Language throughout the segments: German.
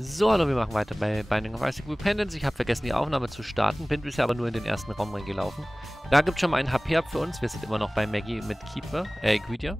So, hallo, wir machen weiter bei Binding of Isaac Repentance. Ich habe vergessen, die Aufnahme zu starten. Bin bisher aber nur in den ersten Raum reingelaufen. Da gibt es schon mal einen HP-Up für uns. Wir sind immer noch bei Maggie mit Keeper, äh, Gwydia.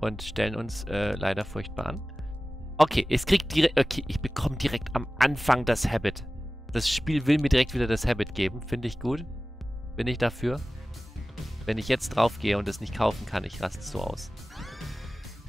Und stellen uns äh, leider furchtbar an. Okay, es kriegt direkt, okay, ich bekomme direkt am Anfang das Habit. Das Spiel will mir direkt wieder das Habit geben. Finde ich gut. Bin ich dafür. Wenn ich jetzt draufgehe und es nicht kaufen kann, ich raste so aus.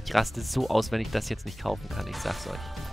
Ich raste so aus, wenn ich das jetzt nicht kaufen kann. Ich sag's euch.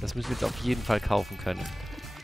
Das müssen wir jetzt auf jeden Fall kaufen können.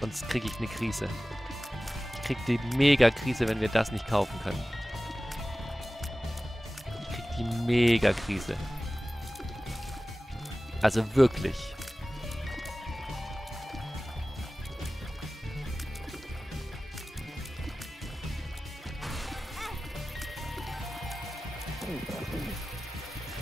Sonst kriege ich eine Krise. Ich krieg die Mega-Krise, wenn wir das nicht kaufen können. Ich krieg die Mega-Krise. Also wirklich.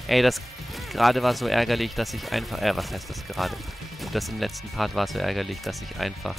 Ey, das gerade war so ärgerlich, dass ich einfach... Äh, was heißt das gerade? Das im letzten Part war so ärgerlich, dass ich einfach...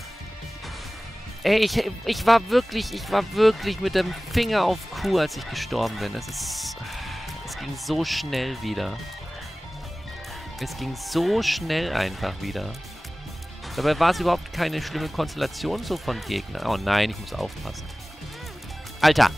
Ey, ich, ich war wirklich, ich war wirklich mit dem Finger auf Q, als ich gestorben bin. Es ist... Es ging so schnell wieder. Es ging so schnell einfach wieder. Dabei war es überhaupt keine schlimme Konstellation so von Gegnern. Oh nein, ich muss aufpassen. Alter!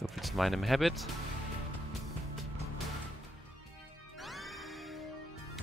So viel zu meinem Habit.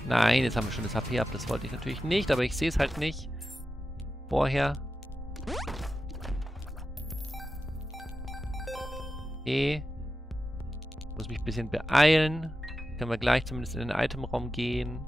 Nein, jetzt haben wir schon das HP ab. Das wollte ich natürlich nicht, aber ich sehe es halt nicht. Vorher. E. Muss mich ein bisschen beeilen. Können wir gleich zumindest in den Itemraum gehen.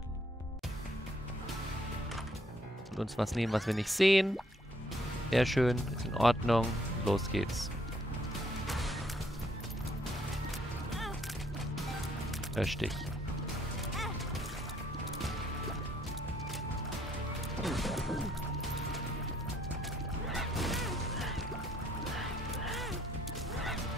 Und uns was nehmen, was wir nicht sehen. Sehr schön. Ist in Ordnung. Los geht's. Stich.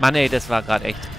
Mann ey, das war gerade echt...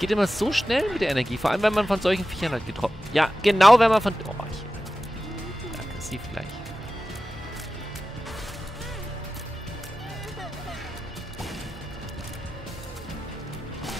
Geht immer so schnell mit der Energie, vor allem wenn man von solchen Viechern halt getroffen... Ja, genau wenn man von... Oh, ich... Aggressiv gleich.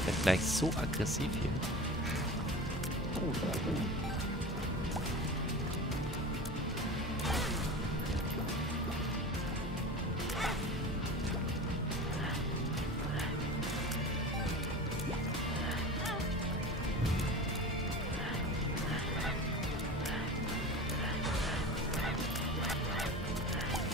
Ich werde gleich so aggressiv hier.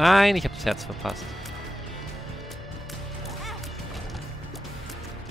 Nein, ich habe das Herz verpasst.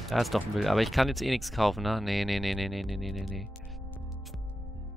Da ist doch Müll. Aber ich kann jetzt eh nichts kaufen, ne? Nee, nee, nee, nee, nee, nee, nee, nee.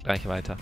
Gleich weiter.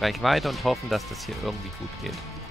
Gleich weiter und hoffen, dass das hier irgendwie gut geht.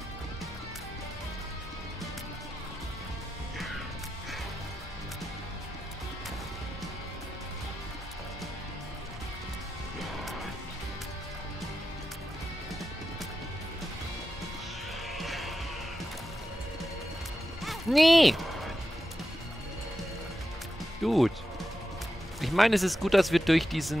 Meine, es ist gut, dass wir durch diesen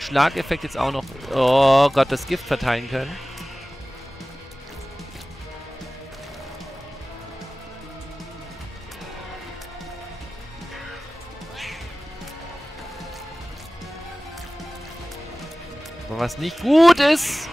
Schlageffekt jetzt auch noch... Oh Gott, das Gift verteilen können. Aber was nicht gut ist,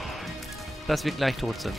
dass wir gleich tot sind.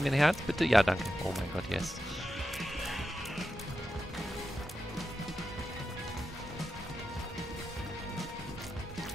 Du mir ein Herz, bitte? Ja, danke. Oh mein Gott, yes.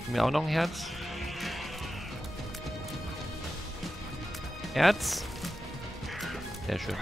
Mir auch noch ein Herz. Herz. Sehr schön.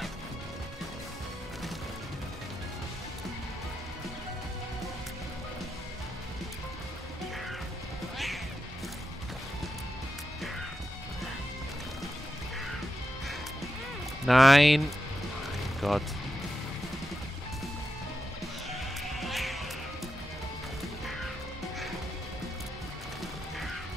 Nein. Mein Gott.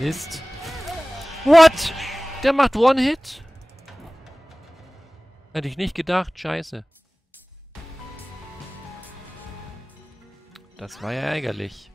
Mist. What? Der macht One-Hit? Hätte ich nicht gedacht. Scheiße. Das war ja ärgerlich.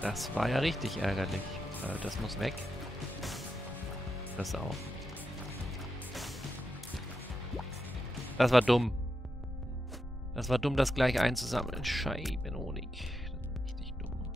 Das war ja richtig ärgerlich. Äh, das muss weg. Das auch. Das war dumm. Das war dumm, das gleich einzusammeln. Scheibenhonig. Richtig dumm.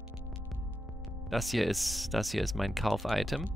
Das hier ist, das hier ist mein Kauf-Item.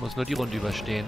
Muss nur die Runde überstehen.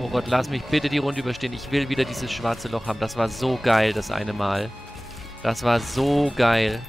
Oh Gott, lass mich bitte die Runde überstehen. Ich will wieder dieses schwarze Loch haben. Das war so geil, das eine Mal. Das war so geil.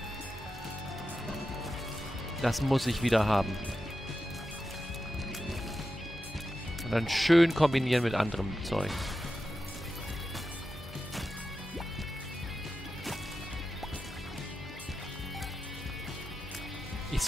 Das muss ich wieder haben. Und dann schön kombinieren mit anderem Zeug.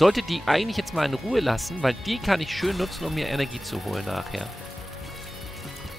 Sollte die eigentlich jetzt mal in Ruhe lassen, weil die kann ich schön nutzen, um mir Energie zu holen nachher.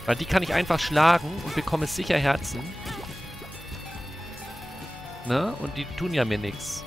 Weil die kann ich einfach schlagen und bekomme sicher Herzen. Ne? Und die tun ja mir nichts.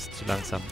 Ist zu langsam.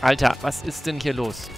Alter, was ist denn hier los?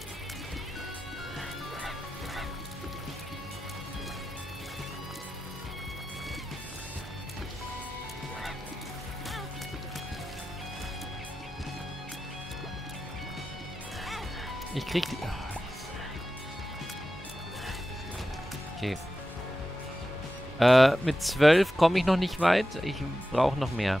12 komme ich noch nicht weit. Ich brauche noch mehr.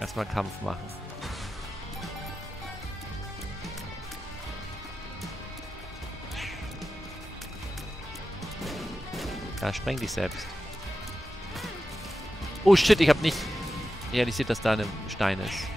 Erstmal Kampf machen. Ja, spreng dich selbst. Oh shit, ich habe nicht realisiert, dass da ein Stein ist.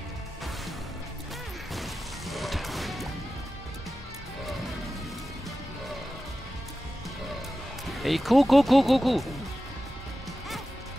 Ey, Kuh, Kuh, Kuh, Kuh, Kuh.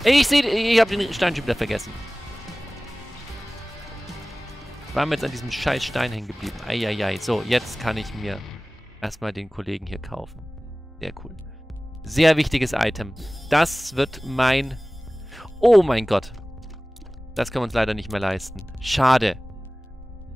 Ich sehe, ich habe den Steintyp wieder vergessen. Waren wir jetzt an diesem scheiß Stein hängen geblieben. Eieiei. So, jetzt kann ich mir erstmal den Kollegen hier kaufen. Sehr cool. Sehr wichtiges Item. Das wird mein... Oh mein Gott. Das können wir uns leider nicht mehr leisten. Schade.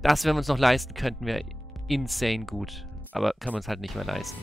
Das, wenn wir uns noch leisten könnten, wäre insane gut. Aber können wir uns halt nicht mehr leisten.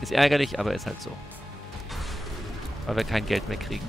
Ist ärgerlich, aber ist halt so. Weil wir kein Geld mehr kriegen.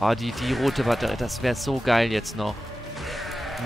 Oh, die, die rote Batterie, das wäre so geil jetzt noch.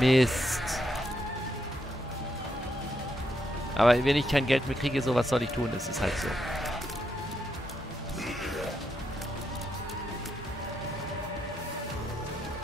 Mist. Aber wenn ich kein Geld mehr kriege, so was soll ich tun? Es ist halt so.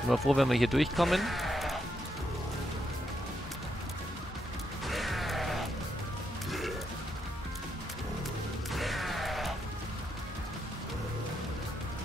Bin mal froh, wenn wir hier durchkommen.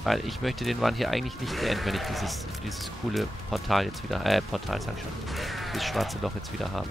Weil ich möchte den Run hier eigentlich nicht beenden, wenn ich dieses, dieses coole Portal jetzt wieder, äh, Portal sag ich schon, dieses schwarze Loch jetzt wieder habe.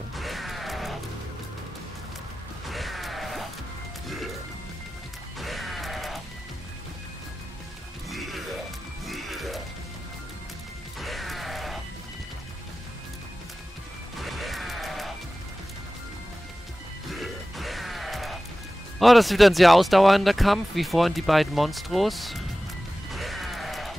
Oh, das ist wieder ein sehr ausdauernder Kampf, wie vorhin die beiden Monstros.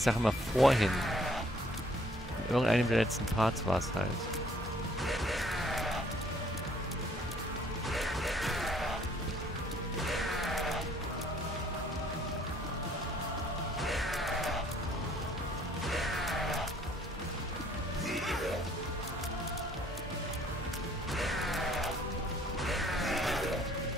Ich sage immer vorhin. In irgendeinem der letzten Parts war es halt.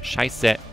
Scheiße.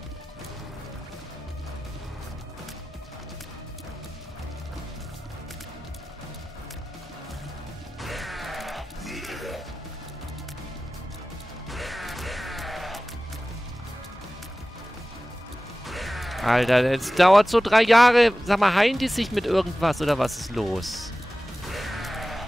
Alter, es dauert so drei Jahre. Sag mal, heilen die sich mit irgendwas oder was ist los?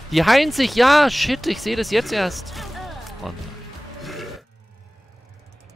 Die heilen sich, ja. Shit, ich sehe das jetzt erst. Oh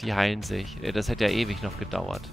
die heilen sich. Das hätte ja ewig noch gedauert.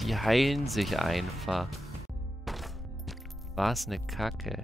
Die heilen sich einfach. Was eine Kacke.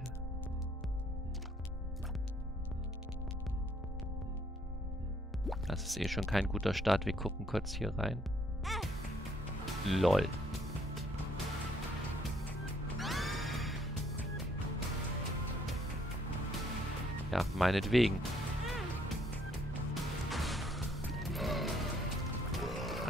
Ist eh schon kein guter Start. Wir gucken kurz hier rein. LOL. Ja, meinetwegen.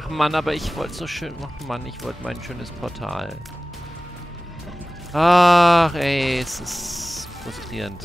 Ach Mann, aber ich wollte so schön... Ach Mann, ich wollte mein schönes Portal. Ach, ey, es ist frustrierend.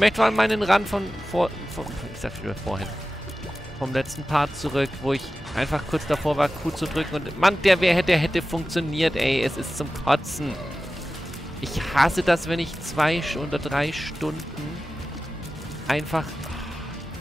Möchte mal meinen Rand von vor, von, ich sag wieder vorhin, vom letzten Part zurück, wo ich einfach kurz davor war, Q zu drücken und Mann, der wer hätte, hätte funktioniert, ey, es ist zum Kotzen. Ich hasse das, wenn ich zwei oder drei Stunden einfach...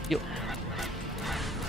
Jo.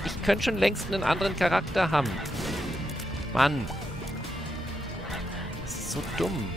Ich könnte schon längst einen anderen Charakter haben. Mann. Das ist so dumm.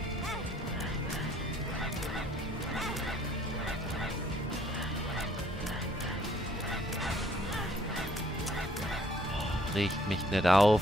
Regt mich nicht auf.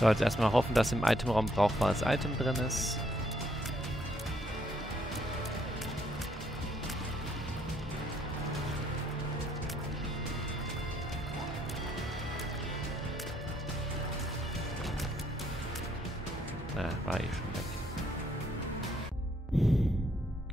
So, jetzt erstmal hoffen, dass im Itemraum brauchbares Item drin ist. Na, war eh schon weg.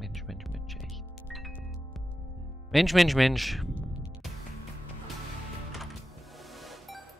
Mensch, Mensch, Mensch, echt. Mensch, Mensch, Mensch.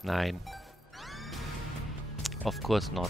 Nein. Of course not.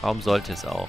Warum sollte es auch?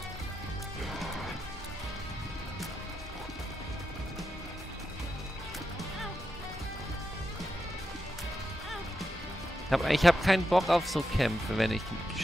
Ich habe hab keinen Bock auf so Kämpfe, wenn ich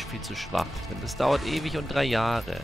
viel zu schwach bin. Das dauert ewig und drei Jahre.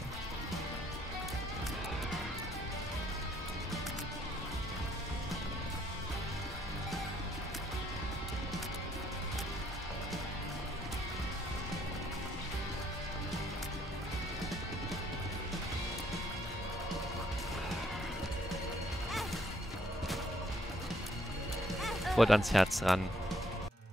Wollte ans Herz ran.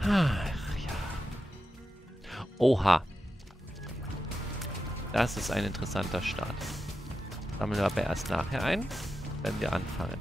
Ach ja. Oha. Das ist ein interessanter Start. Sammeln wir aber erst nachher ein, wenn wir anfangen.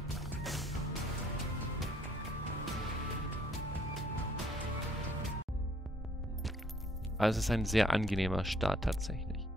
Also es ist ein sehr angenehmer Start tatsächlich.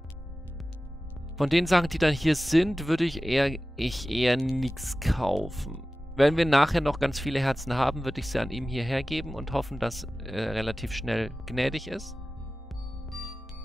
Von den Sachen, die dann hier sind, würde ich eher, ich eher nichts kaufen. Wenn wir nachher noch ganz viele Herzen haben, würde ich sie an ihm hierher geben und hoffen, dass er relativ schnell gnädig ist.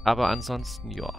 Aber ansonsten, ja.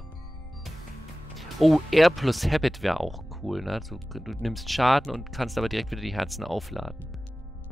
Oh, R plus Habit wäre auch cool, ne? Du, du nimmst Schaden und kannst aber direkt wieder die Herzen aufladen.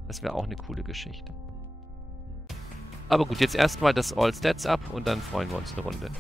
Das wäre auch eine coole Geschichte. Aber gut, jetzt erstmal das All Stats ab und dann freuen wir uns eine Runde.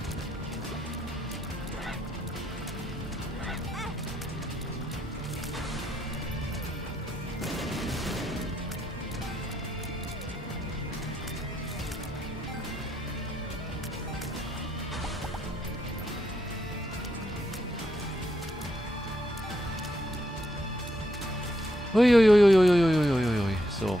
Uiuiuiuiuiuiui. So.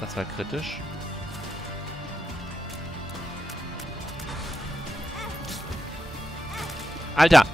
Das war kritisch. Alter!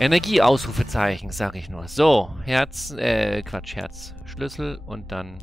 Energie, Ausrufezeichen, sag ich nur. So, Herz, äh, Quatsch, Herz, Schlüssel und dann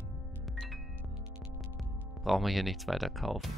brauchen wir hier nichts weiter kaufen.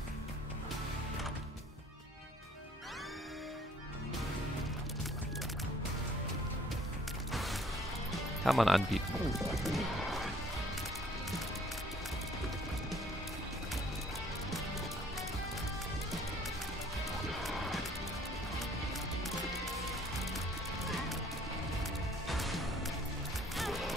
Kann man anbieten.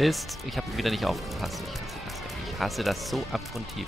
Mist, ich habe wieder nicht aufgepasst. Ich hasse das, ich hasse das so abgrundtief.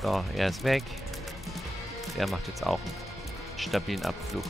So, er ist weg. Er macht jetzt auch einen stabilen Abflug.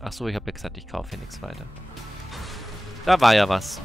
Ach so, ich habe ja gesagt, ich kaufe hier nichts weiter. Da war ja was.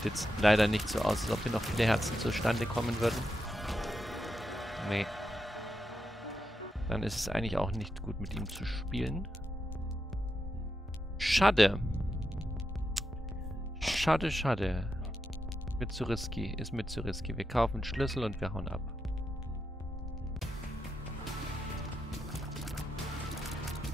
Sieht jetzt leider nicht so aus, als ob hier noch viele Herzen zustande kommen würden. Nee. Dann ist es eigentlich auch nicht gut, mit ihm zu spielen. Schade. Schade, schade. Mit zu risky. Ist mit zu risky. Wir kaufen Schlüssel und wir hauen ab.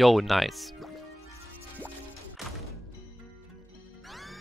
Yo, nice.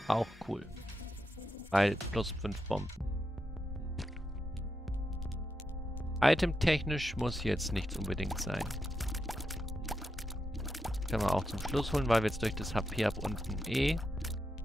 Auch cool. Weil plus 5 Bomben. Itemtechnisch muss jetzt nichts unbedingt sein. Können wir auch zum Schluss holen, weil wir jetzt durch das HP ab unten eh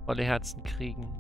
volle Herzen kriegen.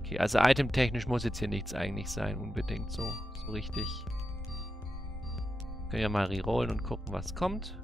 Okay, also itemtechnisch muss jetzt hier nichts eigentlich sein, unbedingt so, so richtig. Können ja mal rerollen und gucken, was kommt.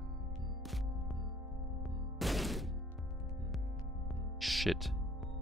Shit.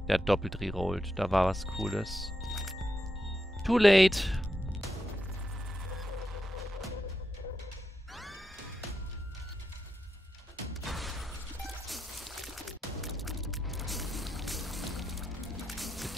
Der hat doppelt rerollt. Da war was Cooles. Too late.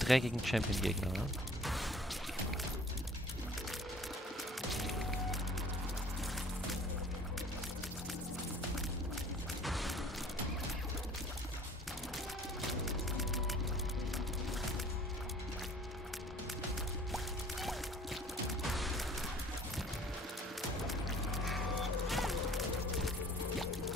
Dreckigen Champion-Gegner, ne?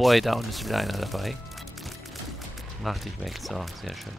Boy, da unten ist wieder einer dabei. Mach dich weg. So, sehr schön.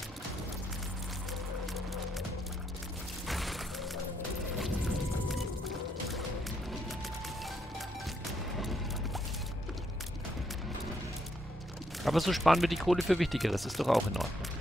Aber so sparen wir die Kohle für Wichtigeres. Ist doch auch in Ordnung.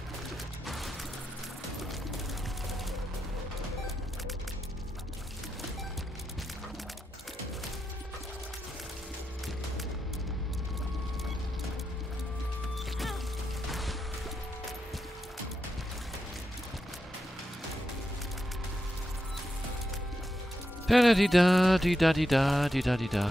Da di da, di da di da, di da di da.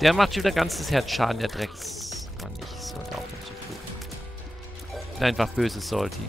Der macht wieder ganzes Herz Schaden, der Drecks. Mann, ich sollte aufhören zu fluchen. Bin einfach böse Salty.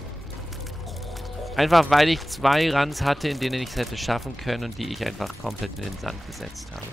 Einfach weil ich zwei Runs hatte, in denen ich es hätte schaffen können und die ich einfach komplett in den Sand gesetzt habe.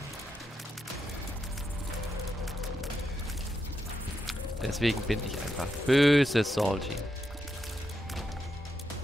Deswegen bin ich einfach böse Salty.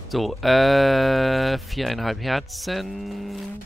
So, äh, viereinhalb Herzen.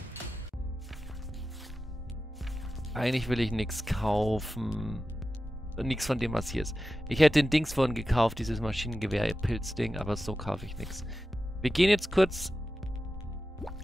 Eigentlich will ich nichts kaufen. Nichts von dem, was hier ist. Ich hätte den Dings vorhin gekauft, dieses Maschinengewehr-Pilzding, aber so kaufe ich nichts. Wir gehen jetzt kurz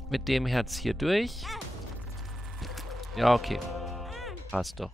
mit dem Herz hier durch. Ja, okay. Passt doch.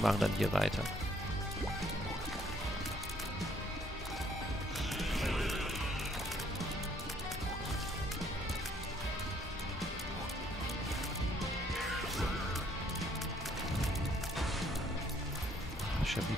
Machen dann hier weiter.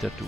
Wieder du.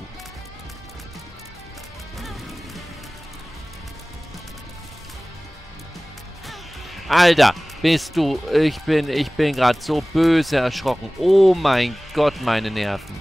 Alter, bist du... Ich bin, ich bin gerade so böse erschrocken. Oh mein Gott, meine Nerven.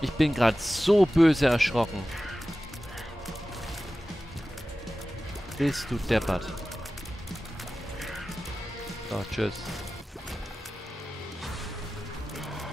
Ich bin gerade so böse erschrocken. Bist du deppert. So, tschüss.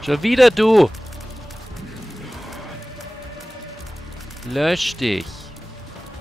Schon wieder du! Lösch dich.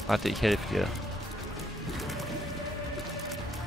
Warte, ich helfe dir.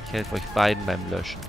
Ich helfe euch beiden beim Löschen.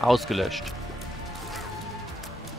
Ausgelöscht.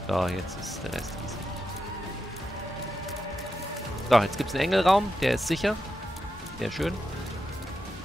So, jetzt ist der Rest easy. So, jetzt gibt es einen Engelraum. Der ist sicher. Sehr schön.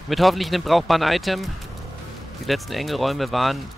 Mit hoffentlich einem brauchbaren Item. Die letzten Engelräume waren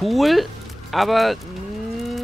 cool, aber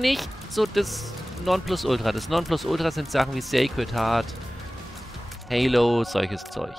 nicht so das Nonplusultra. Das Nonplusultra sind Sachen wie Sacred Heart, Halo, solches Zeug.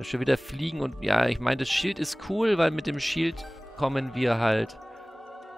Schon wieder fliegen und ja, ich meine, das Schild ist cool, weil mit dem Schild kommen wir halt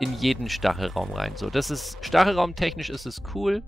in jeden Stachelraum rein. So, das ist, Stachelraumtechnisch ist es cool.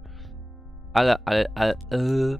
Alle, alle, alle, äh,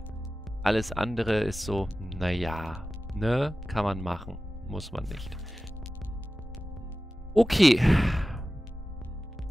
alles andere ist so, naja, ne, kann man machen. Muss man nicht. Okay.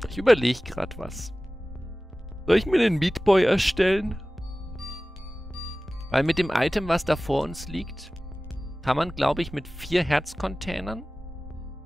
Ich überlege gerade was. Soll ich mir den Meatboy erstellen? Weil mit dem Item, was da vor uns liegt, kann man, glaube ich, mit vier Herzcontainern.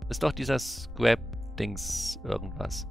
Ist doch dieser Scrap-Dings irgendwas.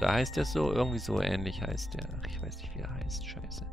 Da heißt der so, irgendwie so ähnlich heißt der. Ach, ich weiß nicht, wie er heißt. Scheiße.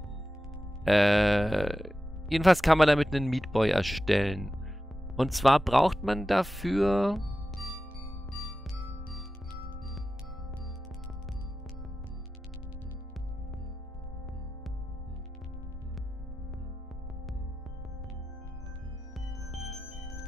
Äh, jedenfalls kann man damit einen Meatboy erstellen. Und zwar braucht man dafür...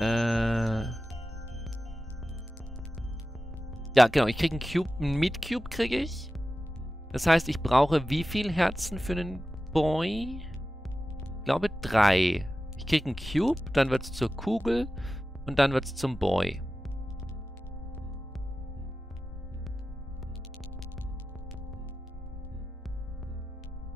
Äh... Ja, genau. Ich kriege einen Cube, einen Meat Cube kriege ich. Das heißt, ich brauche wie viel Herzen für einen Boy? Ich glaube drei. Ich kriege einen Cube, dann wird es zur Kugel und dann wird es zum Boy.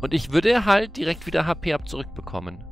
Und ich würde halt direkt wieder HP ab zurückbekommen.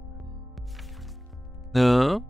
Ne?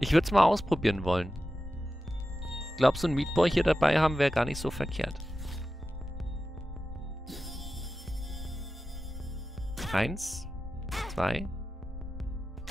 Ich würde es mal ausprobieren wollen. Ich glaube, so ein Meatboy hier dabei haben wäre gar nicht so verkehrt. Eins, zwei,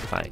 drei.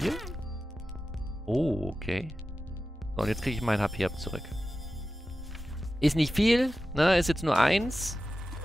Hier? Oh, okay. So, und jetzt kriege ich mein HP ab zurück. Ist nicht viel, ne? Ist jetzt nur eins.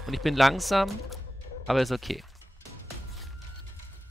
Und ich bin langsam. Aber ist okay.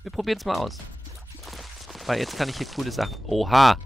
Wir probieren es mal aus. Weil jetzt kann ich hier coole Sachen... Oha!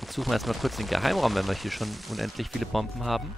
Jetzt suchen wir erstmal kurz den Geheimraum, wenn wir hier schon unendlich viele Bomben haben.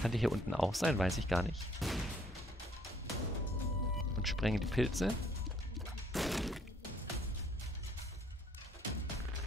Kann die hier unten auch sein? Weiß ich gar nicht. Und sprengen die Pilze.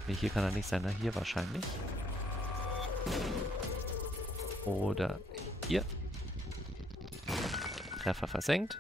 Ne, hier kann er nicht sein. Na, hier wahrscheinlich. Oder hier. Treffer versenkt.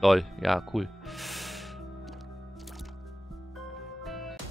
Lol, ja, cool.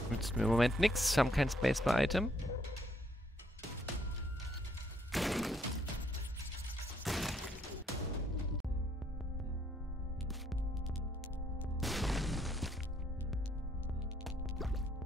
Nützt mir im Moment nichts. Haben kein Spacebar-Item.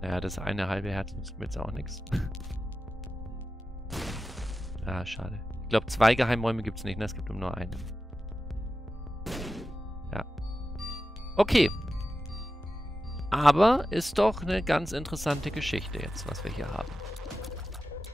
Naja, das eine halbe Herz nützt mir jetzt auch nichts. Ah, schade. Ich glaube, zwei Geheimräume gibt es nicht, ne? Es gibt nur einen. Ja. Okay. Aber ist doch eine ganz interessante Geschichte jetzt, was wir hier haben.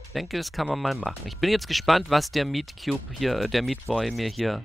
Ich denke, das kann man mal machen. Ich bin jetzt gespannt, was der Meat Cube hier, äh, der Meat Boy mir hier,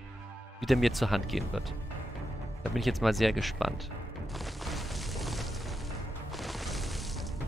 wieder mir zur Hand gehen wird. Da bin ich jetzt mal sehr gespannt.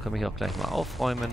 Können wir hier auch gleich mal aufräumen.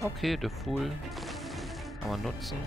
Okay, der Fool. Kann man nutzen.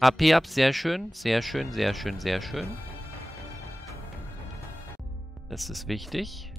HP ab, sehr schön. Sehr schön, sehr schön, sehr schön. Das ist wichtig.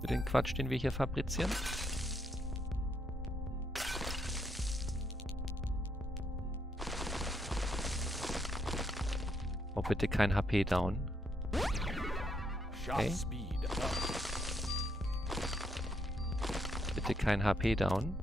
Für den Quatsch, den wir hier fabrizieren. Oh, bitte kein HP down. Okay. Bitte kein HP down.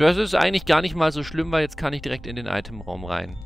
Das ist eigentlich gar nicht mal so schlimm, weil jetzt kann ich direkt in den Itemraum rein.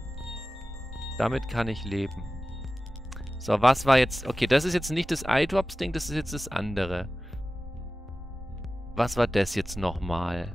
Damit kann ich leben. So, was war jetzt... Okay, das ist jetzt nicht das Eye-Drops-Ding, das ist jetzt das andere. Was war das jetzt nochmal?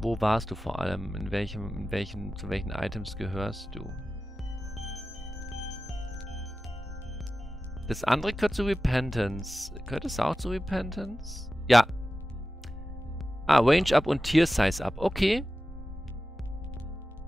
Wo warst du vor allem? In welchem, in welchen, zu welchen Items gehörst du? Das andere gehört zu Repentance. Gehört es auch zu Repentance? Ja. Ah, Range up und Tier Size up. Okay.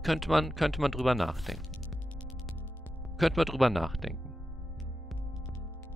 Könnte man, könnte man drüber nachdenken. Könnte man drüber nachdenken.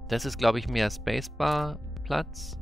Das ist, glaube ich, mehr Spacebar-Platz.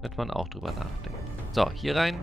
Könnte man auch drüber nachdenken. So, hier rein.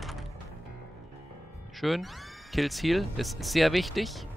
Schön. Kills Heal ist sehr wichtig.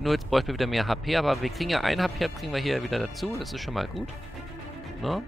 Nur jetzt bräuchten wir wieder mehr HP, aber wir kriegen ja ein HP, kriegen wir hier wieder dazu. Das ist schon mal gut. Ne?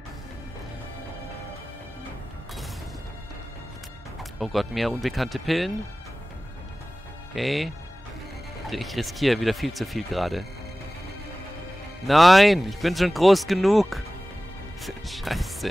Oh Gott, mehr unbekannte Pillen. Okay. Ich riskiere wieder viel zu viel gerade. Nein, ich bin schon groß genug. Scheiße.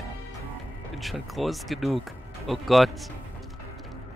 Ich bin schon groß genug. Oh Gott.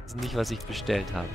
Das ist nicht, was ich bestellt habe.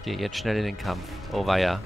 Okay, jetzt schnell in den Kampf. Oh weia.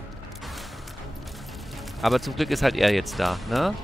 Aber zum Glück ist halt er jetzt da, ne?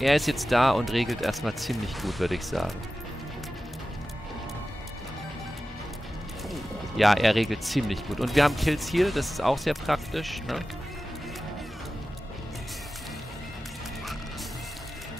Er ist jetzt da und regelt erstmal ziemlich gut, würde ich sagen. Ja, er regelt ziemlich gut. Und wir haben Kills Heal, das ist auch sehr praktisch, ne?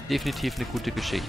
Definitiv eine gute Geschichte.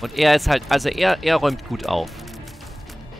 Und er ist halt, also er, er räumt gut auf.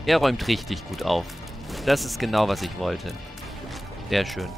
Er räumt richtig gut auf. Das ist genau, was ich wollte. Sehr schön.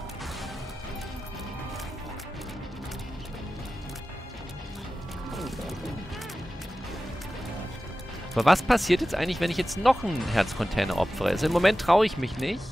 Aber was passiert jetzt eigentlich, wenn ich jetzt noch einen Herzcontainer opfere? Also im Moment traue ich mich nicht.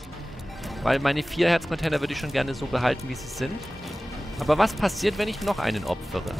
Weil meine vier Herzcontainer würde ich schon gerne so behalten, wie sie sind. Aber was passiert, wenn ich noch einen opfere?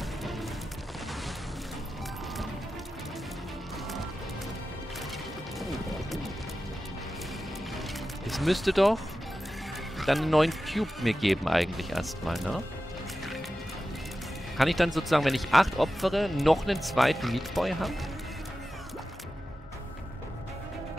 Müsste doch dann einen neuen Cube mir geben eigentlich erstmal, ne? Kann ich dann sozusagen, wenn ich acht opfere, noch einen zweiten Meatboy haben?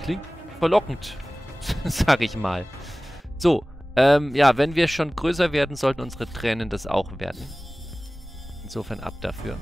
Klingt verlockend, sag ich mal. So, ähm, ja, wenn wir schon größer werden, sollten unsere Tränen das auch werden. Insofern ab dafür.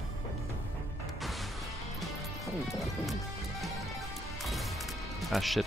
Ah, shit.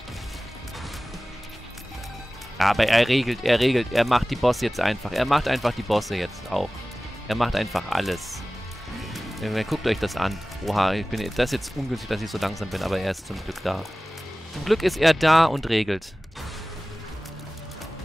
Aber er regelt, er regelt, er macht die Bosse jetzt einfach. Er macht einfach die Bosse jetzt auch. Er macht einfach alles. Guckt euch das an. Oha, ich bin, das ist jetzt ungünstig, dass ich so langsam bin, aber er ist zum Glück da. Zum Glück ist er da und regelt.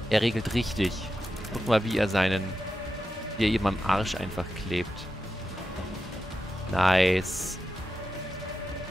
Er regelt richtig. Guck mal, wie er seinen... Wie er eben am Arsch einfach klebt. Nice.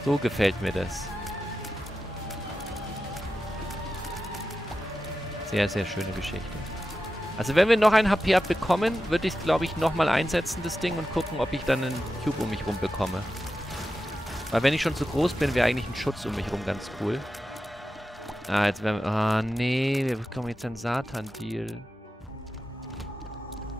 So gefällt mir das. Sehr, sehr schöne Geschichte. Also wenn wir noch ein HP abbekommen, würde ich es, glaube ich, nochmal einsetzen, das Ding, und gucken, ob ich dann einen Cube um mich rum bekomme. Weil wenn ich schon zu groß bin, wäre eigentlich ein Schutz um mich rum ganz cool. Ah, jetzt werden wir... Ah, nee, wir bekommen jetzt einen Satan-Deal.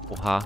Oha.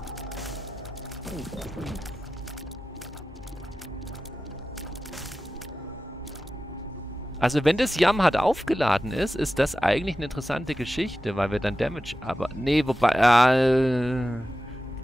Also wenn das Yam aufgeladen ist, ist das eigentlich eine interessante Geschichte, weil wir dann Damage... Aber... Nee, wobei... Äh,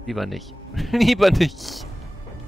lieber nicht. lieber nicht.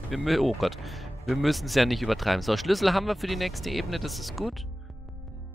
Wir, oh Gott. Wir müssen es ja nicht übertreiben. So, Schlüssel haben wir für die nächste Ebene. Das ist gut.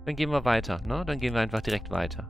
Dann gehen wir weiter, ne? Dann gehen wir einfach direkt weiter.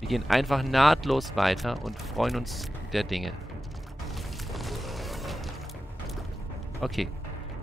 Wir gehen einfach nahtlos weiter und freuen uns der Dinge. Okay.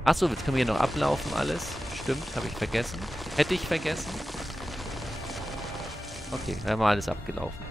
Achso, jetzt können wir hier noch ablaufen alles. Stimmt, habe ich vergessen. Hätte ich vergessen. Okay, dann haben wir alles abgelaufen.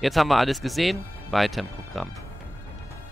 Jetzt haben wir alles gesehen. Weiter im Programm.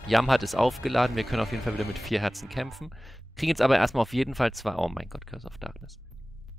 Yam hat es aufgeladen. Wir können auf jeden Fall wieder mit vier Herzen kämpfen. Kriegen jetzt aber erstmal auf jeden Fall zwei... Oh mein Gott, Curse of Darkness.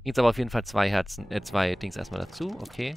Jetzt aber auf jeden Fall zwei Herzen, äh, zwei Dings erstmal dazu. Okay.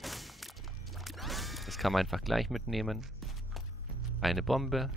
Das kann man einfach gleich mitnehmen. Eine Bombe.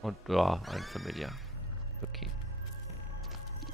Und, ja, ein Familiar.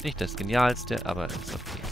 Nicht das Genialste, aber ist okay.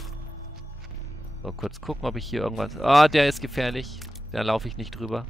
So, kurz gucken, ob ich hier irgendwas... Ah, der ist gefährlich. Da laufe ich nicht drüber.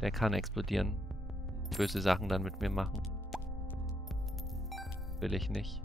Der kann explodieren. Böse Sachen dann mit mir machen. Will ich nicht.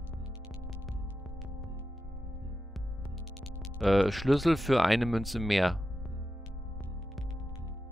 Äh, Schlüssel für eine Münze mehr.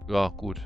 Ja, gut.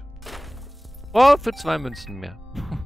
Oh, für zwei Münzen mehr.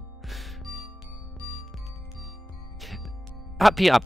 HP ab.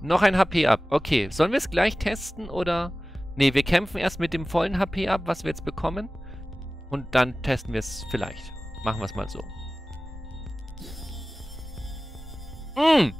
Noch ein HP ab. Okay, sollen wir es gleich testen oder... Ne, wir kämpfen erst mit dem vollen HP ab, was wir jetzt bekommen. Und dann testen wir es vielleicht. Machen wir es mal so. Mm.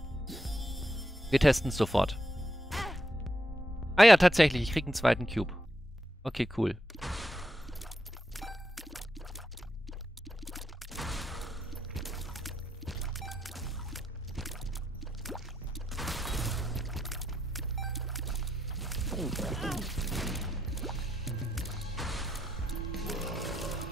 Wir testen es sofort. Ah ja, tatsächlich. Ich kriege einen zweiten Cube. Okay, cool.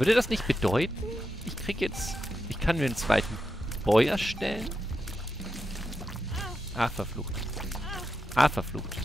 Würde das nicht bedeuten, ich krieg jetzt... Ich kann mir einen zweiten Boy erstellen? Ah, verflucht. Ah, verflucht.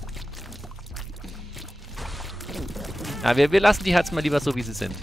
Na, wir, wir lassen die Herzen mal lieber so, wie sie sind.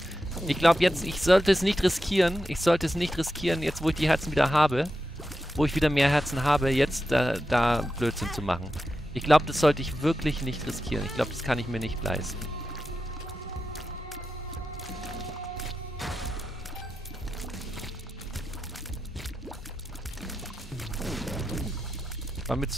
Ich glaube jetzt, ich sollte es nicht riskieren. Ich sollte es nicht riskieren, jetzt wo ich die Herzen wieder habe. Wo ich wieder mehr Herzen habe, jetzt da, da Blödsinn zu machen. Ich glaube, das sollte ich wirklich nicht riskieren. Ich glaube, das kann ich mir nicht leisten.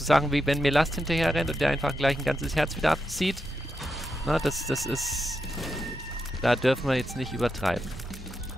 Sagen, wie wenn mir Last hinterher rennt und der einfach gleich ein ganzes Herz wieder abzieht, na, das, das ist... Da dürfen wir jetzt nicht übertreiben.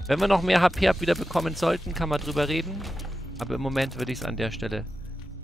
Wenn wir noch mehr HP ab wieder bekommen sollten, kann man drüber reden. Aber im Moment würde ich es an der Stelle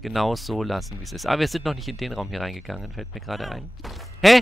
genau so lassen, wie es ist. Aber wir sind noch nicht in den Raum hier reingegangen, fällt mir gerade ein. Hä?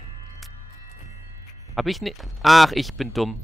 Hab ich ne... Ach, ich bin dumm.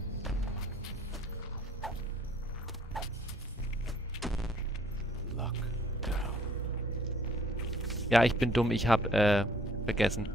Ja, ich bin dumm. Ich habe äh, vergessen,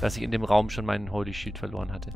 dass ich in dem Raum schon meinen Holy Shield verloren hatte.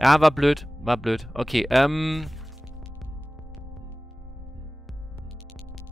Ja, war blöd. War blöd. Okay, ähm...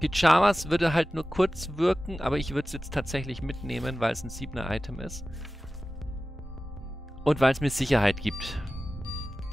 Pyjamas würde halt nur kurz wirken, aber ich würde es jetzt tatsächlich mitnehmen, weil es ein siebener Item ist. Und weil es mir Sicherheit gibt.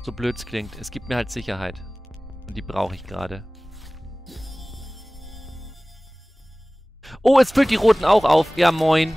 So blöd es klingt. Es gibt mir halt Sicherheit. Und die brauche ich gerade. Oh, es füllt die roten auch auf. Ja, moin.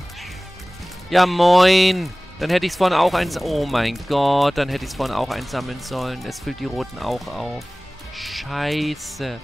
Ja, moin. Dann hätte ich es vorhin auch eins... Oh mein Gott, dann hätte ich es vorhin auch einsammeln sollen. Es füllt die roten auch auf. Scheiße.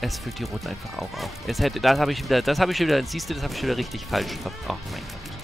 Es füllt die roten einfach auch auf. Es hätte, das habe ich wieder, das habe ich schon wieder, siehst du, das habe ich schon wieder richtig falsch. Oh mein Gott.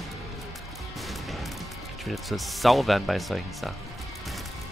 Ich will wieder zur Sau werden bei solchen Sachen.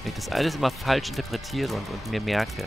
Wenn ich das alles immer falsch interpretiere und, und mir merke.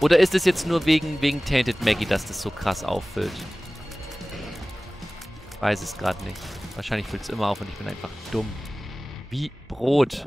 Oder ist es jetzt nur wegen, wegen Tainted Maggie, dass das so krass auffüllt? Weiß es gerade nicht. Wahrscheinlich füllt es immer auf und ich bin einfach dumm. Wie Brot.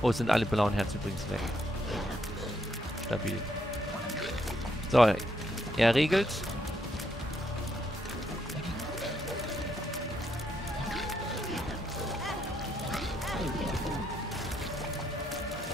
Oh, es sind alle blauen Herzen übrigens weg. Stabil. So, er regelt.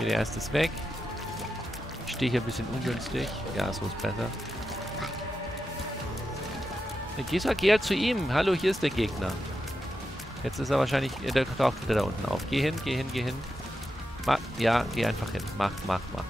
Okay, der erste ist weg. Ich stehe hier ein bisschen ungünstig. Ja, so ist besser. Dann du, geh halt zu ihm. Hallo, hier ist der Gegner. Jetzt ist er wahrscheinlich... Der taucht wieder da unten auf. Geh hin, geh hin, geh hin. Mach, ja, geh einfach hin. Mach, mach, mach.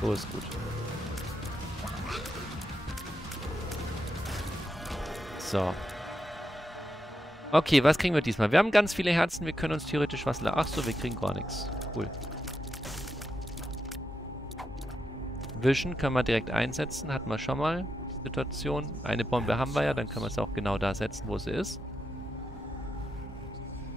So ist gut. So. Okay, was kriegen wir diesmal? Wir haben ganz viele Herzen. Wir können uns theoretisch was... Ach so, wir kriegen gar nichts. Cool. Vision können wir direkt einsetzen. Hatten wir schon mal. Situation. Eine Bombe haben wir ja. Dann können wir es auch genau da setzen, wo sie ist.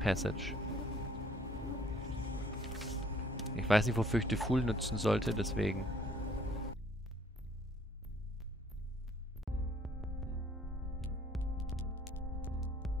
Passage. Ich weiß nicht, wofür ich die Fool nutzen sollte, deswegen.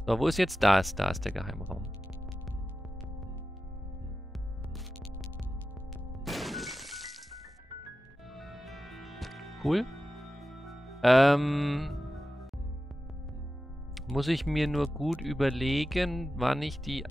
So, wo ist jetzt? Da ist, da ist der Geheimraum. Cool. Ähm... Muss ich mir nur gut überlegen, wann ich die...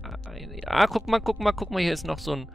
Ah, guck mal, guck mal, guck mal, hier ist noch so ein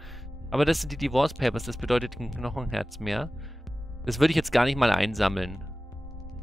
aber das sind die Divorce Papers, das bedeutet ein Knochenherz mehr. Das würde ich jetzt gar nicht mal einsammeln.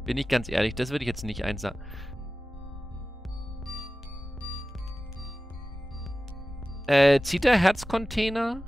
Bin ich ganz ehrlich, das würde ich jetzt nicht einsammeln. Äh, zieht der Herzcontainer?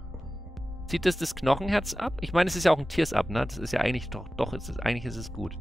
Zieht das das Knochenherz ab? Ich meine, es ist ja auch ein Tiers ab, ne? Das ist ja eigentlich doch, doch, ist es, eigentlich ist es gut.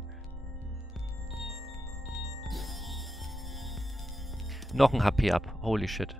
Noch ein HP ab. Holy shit.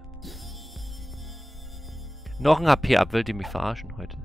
Noch ein HP ab. Wollt ihr mich verarschen heute?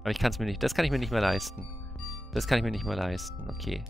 Aber ich kann es mir nicht... Das kann ich mir nicht mehr leisten. Das kann ich mir nicht mehr leisten. Okay.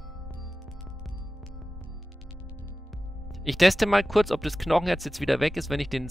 Ich teste mal kurz, ob das Knochenherz jetzt wieder weg ist, wenn ich den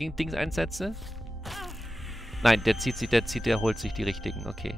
Dings einsetze. Nein, der zieht sich, der zieht, der holt sich die richtigen. Okay.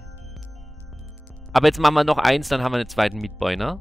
Aber jetzt machen wir noch eins, dann haben wir einen zweiten Meatboy, ne?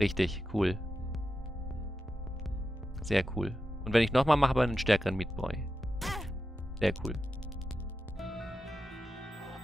Richtig, cool. Sehr cool. Und wenn ich nochmal mache, aber einen stärkeren Meatboy. Sehr cool.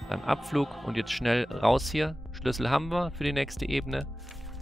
Dann Abflug und jetzt schnell raus hier. Schlüssel haben wir für die nächste Ebene.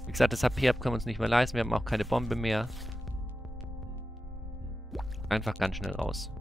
Wie gesagt, das HP können wir uns nicht mehr leisten. Wir haben auch keine Bombe mehr. Einfach ganz schnell raus.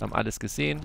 Haben alles gesehen.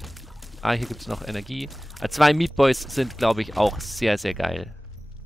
Ah, hier gibt es noch Energie. Ah, zwei Meatboys sind, glaube ich, auch sehr, sehr geil.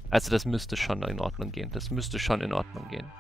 Also das müsste schon in Ordnung gehen. Das müsste schon in Ordnung gehen.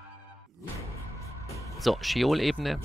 So, Sheol-Ebene.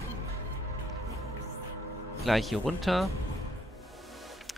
Gleich hier runter.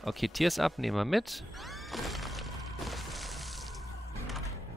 Okay, Tiers ab, nehmen wir mit.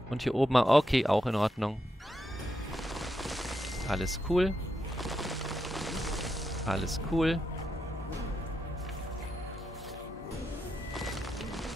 Und hier oben, okay, auch in Ordnung. Alles cool. Alles cool.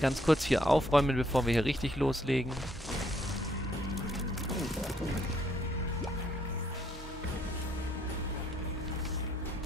Ganz kurz hier aufräumen, bevor wir hier richtig loslegen.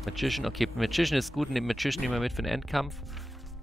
Magician, okay, Magician ist gut, nehmen Magician wir mit für den Endkampf.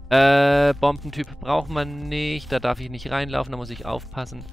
Äh, Bombentyp braucht man nicht, da darf ich nicht reinlaufen, da muss ich aufpassen.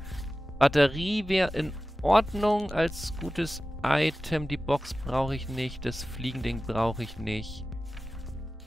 Batterie wäre in Ordnung als gutes Item, die Box brauche ich nicht, das Fliegending brauche ich nicht.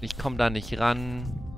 Ich komme da nicht ran.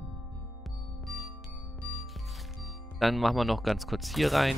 Dann machen wir noch ganz kurz hier rein.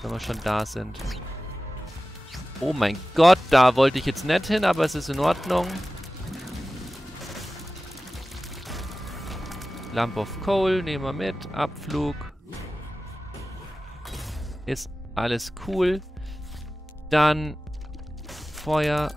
Wenn wir schon da sind. Oh mein Gott, da wollte ich jetzt nicht hin, aber es ist in Ordnung. Lamp of Coal nehmen wir mit. Abflug. Ist alles cool. Dann Feuer,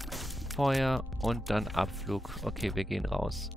Feuer und dann Abflug. Okay, wir gehen raus.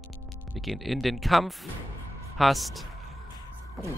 Wir gehen in den Kampf. Passt.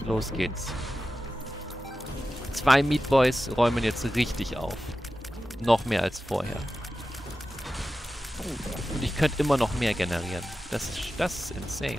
Los geht's. Zwei Meat Boys räumen jetzt richtig auf. Noch mehr als vorher. Und ich könnte immer noch mehr generieren. Das ist, das ist insane.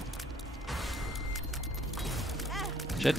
Shit.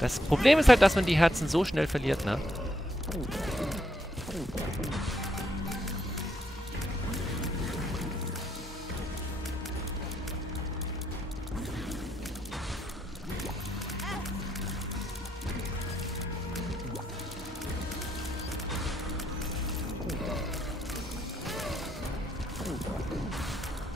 Das Problem ist halt, dass man die Herzen so schnell verliert, ne?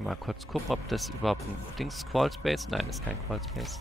Mal kurz gucken, ob das überhaupt ein Dings Qual Space. Nein, ist kein Qual Space.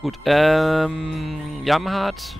Gut, ähm, Jamhard,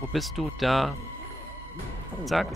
wo bist du? Da. Zack.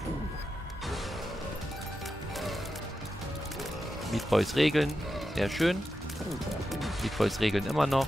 Meat Boys regeln. Sehr schön. Meat Boys regeln immer noch.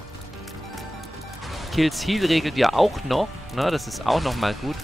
Kills Heal regelt ja auch noch. Ne? Das ist auch noch mal gut.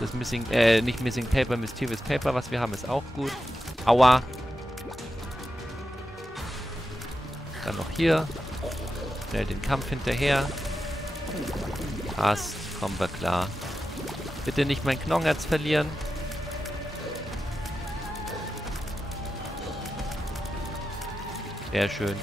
Das Missing, äh, nicht Missing Paper, Mysterious Paper, was wir haben, ist auch gut. Aua. Dann noch hier. Schnell den Kampf hinterher. Passt. Kommen wir klar. Bitte nicht mein Knochenherz verlieren. Sehr schön.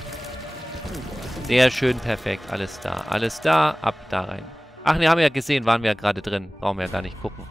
Sehr schön, perfekt. Alles da. Alles da. Ab da rein. Ach, ne, haben wir ja gesehen. Waren wir ja gerade drin. Brauchen wir ja gar nicht gucken.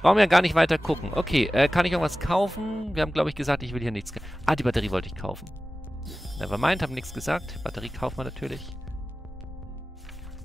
Brauchen wir ja gar nicht weiter gucken. Okay, äh, kann ich irgendwas kaufen? Wir haben, glaube ich, gesagt, ich will hier nichts... Ah, die Batterie wollte ich kaufen. Nevermind, haben nichts gesagt. Batterie kaufen wir natürlich.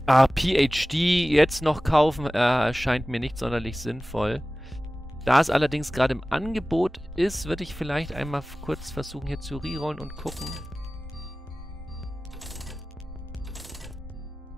Ah, PhD jetzt noch kaufen, äh, mir nicht sonderlich sinnvoll. Da es allerdings gerade im Angebot ist, würde ich vielleicht einmal kurz versuchen hier zu rerollen und gucken.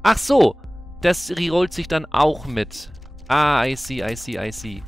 Ach so, das rerollt sich dann auch mit. Ah, I see, I see, I see.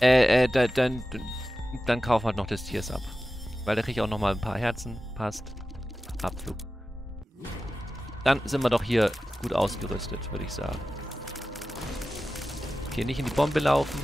Äh, äh, da, dann, dann kauf halt noch das Tiers ab. Weil da kriege ich auch nochmal ein paar Herzen. Passt. Abflug. Dann sind wir doch hier gut ausgerüstet, würde ich sagen. Okay, nicht in die Bombe laufen.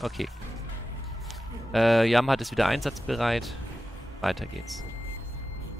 Okay. Äh, Yamaha ist wieder einsatzbereit. Weiter geht's.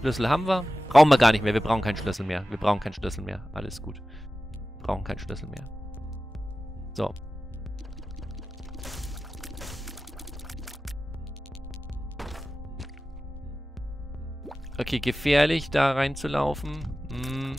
Schlüssel haben wir. Brauchen wir gar nicht mehr. Wir brauchen keinen Schlüssel mehr. Wir brauchen keinen Schlüssel mehr. Alles gut. Brauchen keinen Schlüssel mehr. So. Okay, gefährlich da reinzulaufen. Hm.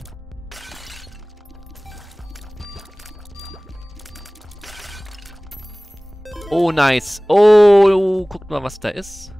Oh, nice. Oh, guckt mal, was da ist.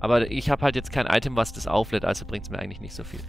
Aber ich habe halt jetzt kein Item, was das auflädt, also bringt es mir eigentlich nicht so viel.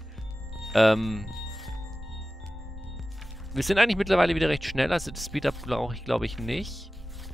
Ähm, wir sind eigentlich mittlerweile wieder recht schnell, also das Speed-Up brauche ich, glaube ich, nicht.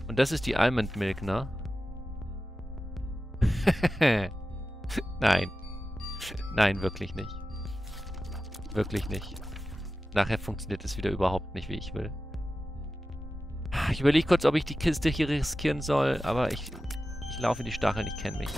Und das ist die Almond Milk, ne? Nein. Nein, wirklich nicht. Wirklich nicht. Nachher funktioniert es wieder überhaupt nicht, wie ich will. Ich überlege kurz, ob ich die Kiste hier riskieren soll, aber ich, ich laufe in die Stacheln, ich kenne mich.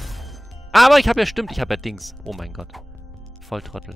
Aber ich habe ja, stimmt, ich habe ja Dings. Oh mein Gott. Volltrottel.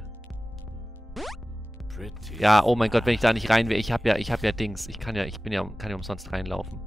Ja, oh mein Gott, wenn ich da nicht rein wäre, ich habe ja, ich habe ja Dings. Ich kann ja, ich bin ja, kann ja umsonst reinlaufen.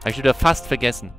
Habe ich wieder fast vergessen.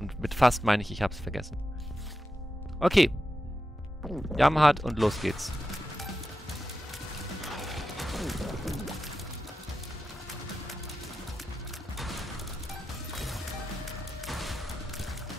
Und mit fast meine ich, ich habe es vergessen. Okay. Jamhard und los geht's.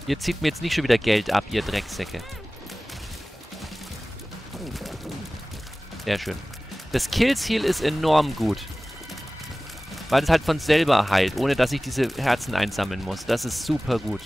Ihr zieht mir jetzt nicht schon wieder Geld ab, ihr Drecksäcke. Sehr schön. Das Kills-Heal ist enorm gut. Weil es halt von selber heilt, ohne dass ich diese Herzen einsammeln muss. Das ist super gut.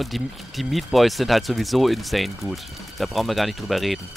Und die, die Meat Boys sind halt sowieso insane gut. Da brauchen wir gar nicht drüber reden.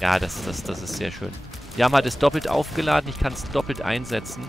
Ja, das, das, das ist sehr schön. Wir haben halt es doppelt aufgeladen. Ich kann es doppelt einsetzen.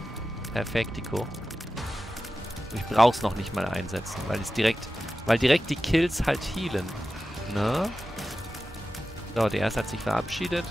Perfektiko. Ich brauche es noch nicht mal einsetzen, weil es direkt, weil direkt die Kills halt healen. Ne? So, der erste hat sich verabschiedet.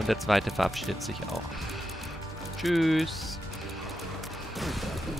Und der zweite verabschiedet sich auch. Tschüss.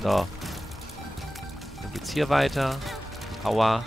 So. Dann geht's hier weiter. Aua.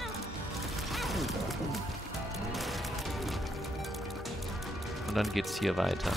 Und dann geht's hier weiter.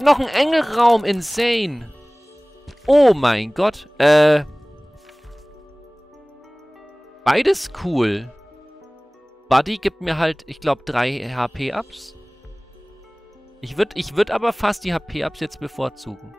Noch ein Engelraum, insane. Oh mein Gott. Äh. Beides cool. Buddy gibt mir halt, ich glaube, drei HP-Ups. Ich würde ich würd aber fast die HP-Ups jetzt bevorzugen.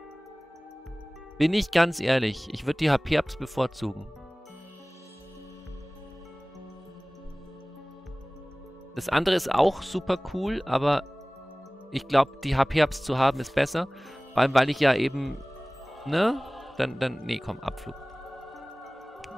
Bin ich ganz ehrlich. Ich würde die HP-Ups bevorzugen. Das andere ist auch super cool, aber ich glaube, die HP-Ups zu haben ist besser. Vor allem, weil ich ja eben, ne? Dann, dann, nee, komm, Abflug.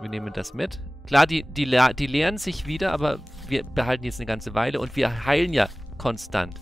Wir nehmen das mit. Klar, die, die, die leeren sich wieder, aber wir behalten jetzt eine ganze Weile und wir heilen ja konstant.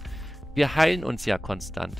Wir heilen uns ja konstant.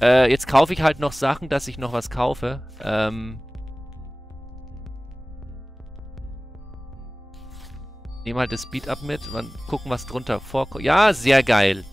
Äh, jetzt kaufe ich halt noch Sachen, dass ich noch was kaufe. Ähm, Nehme halt das Speed-Up mit. und gucken, was drunter vorkommt. Ja, sehr geil.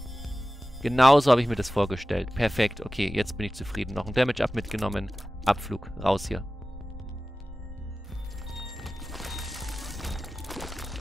Genauso habe ich mir das vorgestellt. Perfekt. Okay, jetzt bin ich zufrieden. Noch ein Damage-Up mitgenommen. Abflug. Raus hier.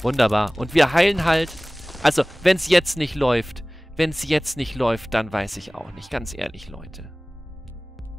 Wunderbar. Und wir heilen halt... Also, wenn es jetzt nicht läuft, wenn es jetzt nicht läuft, dann weiß ich auch nicht. Ganz ehrlich, Leute.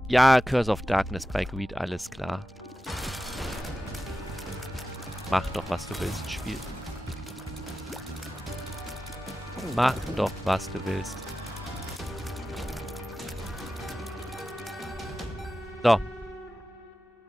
Ja, Curse of Darkness bei Greed, alles klar. Mach doch, was du willst, Spiel. Mach doch, was du willst. So.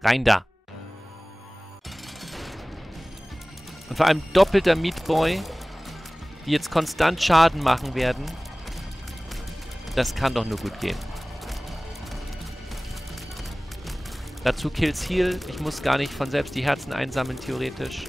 Rein da. Und vor allem doppelter Meat Boy, die jetzt konstant Schaden machen werden. Das kann doch nur gut gehen. Dazu Kills Heal. Ich muss gar nicht von selbst die Herzen einsammeln, theoretisch.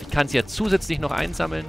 Ich kann sie ja zusätzlich noch einsammeln.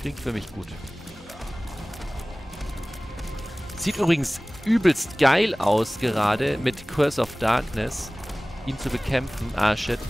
Klingt für mich gut. Sieht übrigens übelst geil aus gerade mit Curse of Darkness. Ihn zu bekämpfen. Ah, shit.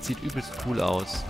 Sieht übelst cool aus.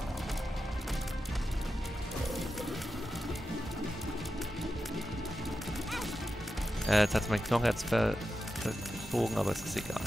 Äh, jetzt hat es mein Knochenherz ver verzogen, aber es ist egal.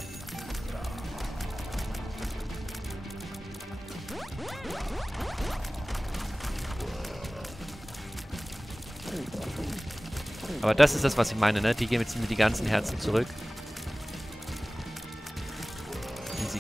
Aber das ist das, was ich meine, ne? Die gehen jetzt mit die ganzen Herzen zurück.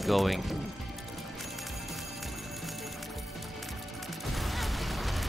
Going.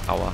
Aua.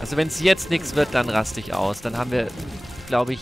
Also wenn es jetzt nichts wird, dann raste ich aus. Dann haben wir, glaube ich,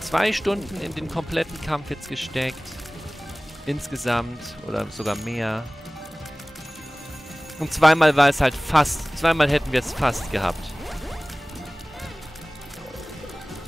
zwei Stunden in den kompletten Kampf jetzt gesteckt. Insgesamt. Oder sogar mehr. Und zweimal war es halt fast. Zweimal hätten wir es fast gehabt.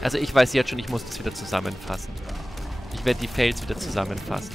Also ich weiß jetzt schon, ich muss das wieder zusammenfassen. Ich werde die Fails wieder zusammenfassen.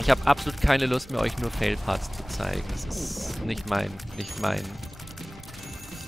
Ich habe absolut keine Lust mehr, euch nur Fail-Parts zu zeigen. Das ist nicht mein, nicht mein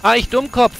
Ah, ich Dummkopf.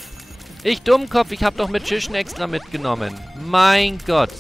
Ich Dummkopf. Ich habe doch Magician extra mitgenommen. Mein Gott.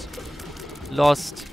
Lost.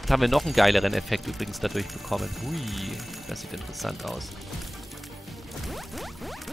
Jetzt haben wir noch einen geileren Effekt übrigens dadurch bekommen. Hui. Das sieht interessant aus.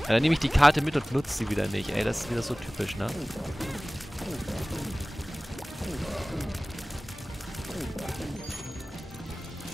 Ja, dann nehme ich die Karte mit und nutze sie wieder nicht. Ey, das ist wieder so typisch, ne?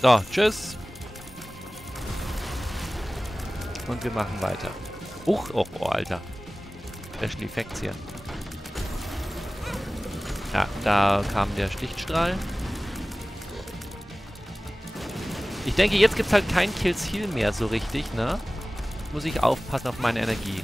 So, tschüss. Und wir machen weiter. Huch, oh, oh, Alter. Special Effects hier. Ja, da kam der Stichstrahl. Ich denke, jetzt gibt es halt kein Kills Heal mehr so richtig, ne? Muss ich aufpassen auf meine Energie.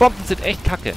Bomben sind echt kacke.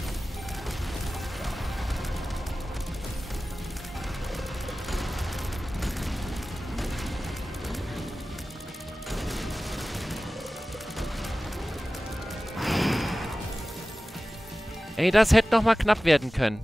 Ey, das hätte noch mal knapp werden können.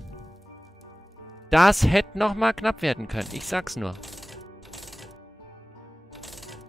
Das hätte noch mal knapp werden können. Ich sag's nur.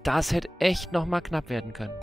Das hätte echt noch mal knapp werden können.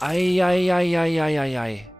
Eieieiei.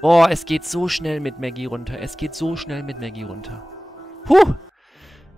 Boah, es geht so schnell mit Maggie runter. Es geht so schnell mit Maggie runter. Puh.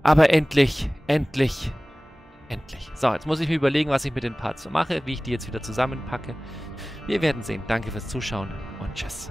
Aber endlich, endlich, endlich. So, jetzt muss ich mir überlegen, was ich mit den Parts so mache, wie ich die jetzt wieder zusammenpacke. Wir werden sehen. Danke fürs Zuschauen und tschüss.